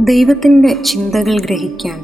ദൈവത്തിന്റെ ചിന്തകൾ ഗ്രഹിക്കാൻ.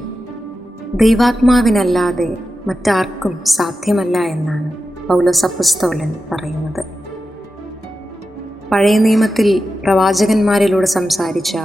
ദൈവാത്മാവിനല്ലാതെ മറ്റാർക്കും സാധ്യമല്ല എന്നാണ് പൗലോസപ്പുസ്തോലൻ പറയുന്നത്. പഴയ നിയമത്തിൽ പ്രവാചകന്മാരിലൂടെ സംസാരിച്ച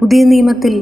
പുതിയ നിയമത്തിൽ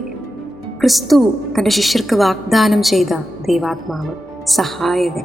ക്രിസ്തു തന്റെ ശിഷ്യർക്ക് വാഗ്ദാനം ചെയ്ത ദൈവാത്മാവ് സഹായകൻ.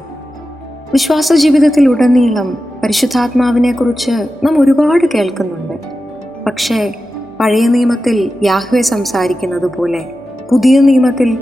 വിശ്വാസ ജീവിതത്തിൽ ഉടനീളം പരിശുദ്ധാത്മാവിനെക്കുറിച്ച് നാം ഒരുപാട് കേൾക്കുന്നുണ്ട്. പക്ഷേ പഴയ നിയമത്തിൽ യാഹ്വെ സംസാരിക്കുന്നത് പോലെ പുതിയ നിയമത്തിൽ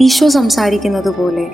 ഈശോ സംസാരിക്കുന്നത് പോലെ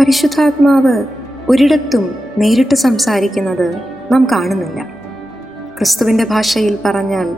പരിശുദ്ധാത്മാവ് ഒരിടത്തും നേരിട്ട് സംസാരിക്കുന്നത് നാം കാണുന്നില്ല. ക്രിസ്തുവിന്റെ ഭാഷയിൽ പറഞ്ഞാൽ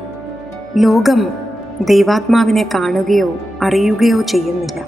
ലോകം ദൈവാത്മാവിനെ കാണുകയോ അറിയുകയോ ചെയ്യുന്നില്ല.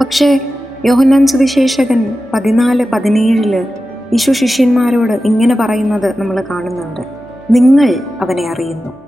പക്ഷേ യോഹന്നാൻ സുവിശേഷകൻ പതിനാല് പതിനേഴിൽ ഈശോ ശിഷ്യന്മാരോട് ഇങ്ങനെ പറയുന്നത് നമ്മൾ കാണുന്നുണ്ട്. നിങ്ങൾ അവനെ അറിയുന്നു.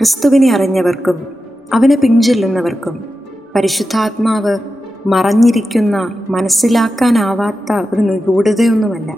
ക്രിസ്തുവിനെ അറിഞ്ഞവർക്കും അവനെ പിഞ്ചൊല്ലുന്നവർക്കും പരിശുദ്ധാത്മാവ് മറഞ്ഞിരിക്കുന്ന മനസ്സിലാക്കാനാവാത്ത ഒരു നിഗൂഢതയൊന്നുമല്ല.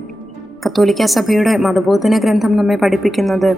കത്തോലിക്ക സഭയുടെ മതബോധന ഗ്രന്ഥം നമ്മെ പഠിപ്പിക്കുന്നത്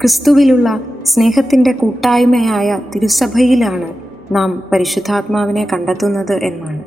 ക്രിസ്തുവിലുള്ള സ്നേഹത്തിന്റെ കൂട്ടായ്മയായ തിരുസഭയിലാണ് നാം പരിശുദ്ധാത്മാവിനെ കണ്ടെത്തുന്നത് എന്നാണ്.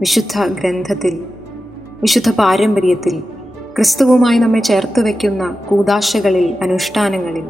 വിശുദ്ധ ഗ്രന്ഥത്തിൽ വിശുദ്ധ പാരമ്പര്യത്തിൽ ക്രിസ്തുവുമായി നമ്മെ ചേർത്ത് വയ്ക്കുന്ന കൂതാശകളിൽ അനുഷ്ഠാനങ്ങളിൽ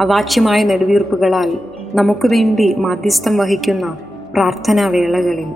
അവാച്യമായ നെടുവീർപ്പുകളാൽ നമുക്ക് വേണ്ടി മാധ്യസ്ഥം വഹിക്കുന്ന പ്രാർത്ഥനാ വേളകളിൽ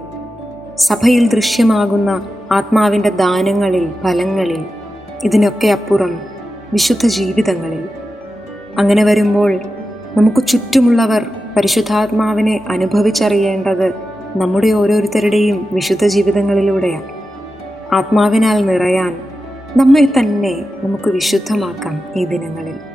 സഭയിൽ ദൃശ്യമാകുന്ന ആത്മാവിന്റെ ദാനങ്ങളിൽ ഫലങ്ങളിൽ ഇതിനൊക്കെ അപ്പുറം വിശുദ്ധ ജീവിതങ്ങളിൽ. അങ്ങനെ വരുമ്പോൾ നമുക്ക് ചുറ്റുമുള്ളവർ പരിശുദ്ധാത്മാവിനെ അനുഭവിച്ചറിയേണ്ടത് നമ്മുടെ ഓരോരുത്തരുടെയും വിശുദ്ധ ജീവിതങ്ങളിലൂടെയാണ്. ആത്മാവിനാൽ നിറയാൻ നമ്മെ തന്നെ നമുക്ക് വിശുദ്ധമാക്കാം ഈ ദിനങ്ങളിൽ.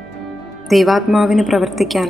ദൈവാത്മാവിന് പ്രവർത്തിക്കാൻ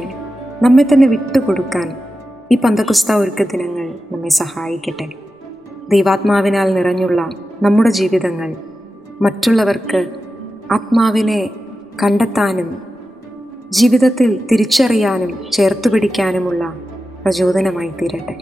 നമ്മെ തന്നെ വിട്ടുകൊടുക്കാൻ ഈ പന്തകുസ്ത ഒരുക്ക ദിനങ്ങൾ നമ്മെ സഹായിക്കട്ടെ ദൈവാത്മാവിനാൽ നിറഞ്ഞുള്ള നമ്മുടെ ജീവിതങ്ങൾ മറ്റുള്ളവർക്ക് ആത്മാവിനെ കണ്ടെത്താനും ജീവിതത്തിൽ തിരിച്ചറിയാനും ചേർത്തു പിടിക്കാനുമുള്ള പ്രചോദനമായി തീരട്ടെ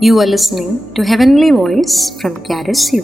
You are listening to Heavenly Voice from Caris U.